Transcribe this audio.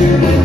you.